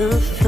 If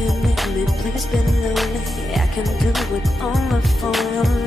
you need me, please be lonely. I can do it on the phone.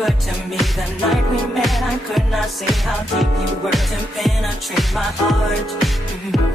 good to me. The night we met, I could not see how deep you were to penetrate my heart. Mm -hmm.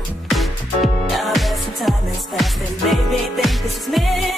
Now that some time has passed, and me think this is me.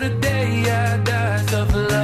the day I die, suffer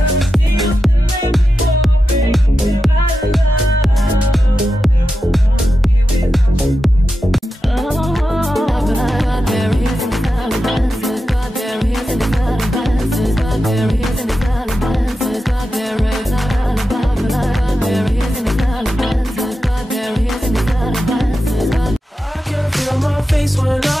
face when I